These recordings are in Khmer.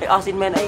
ហើយអស់ស៊ីនមែនអី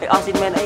ហើយអស់ស៊ីនមែនអី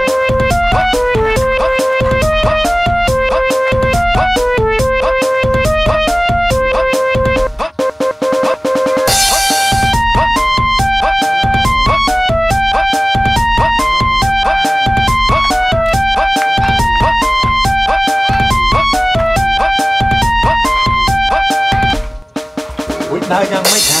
ដើរយ៉ាងម៉េចហ่า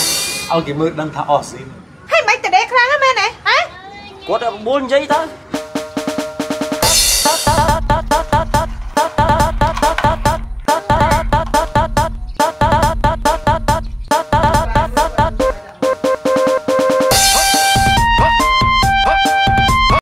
ឲ្យគេមើលដឹងថាអស់ស៊ីនហើយមិនតដេខ្លាំងហ្នឹងមែនទេហ៎គាត់បបួលនិយាយទៅ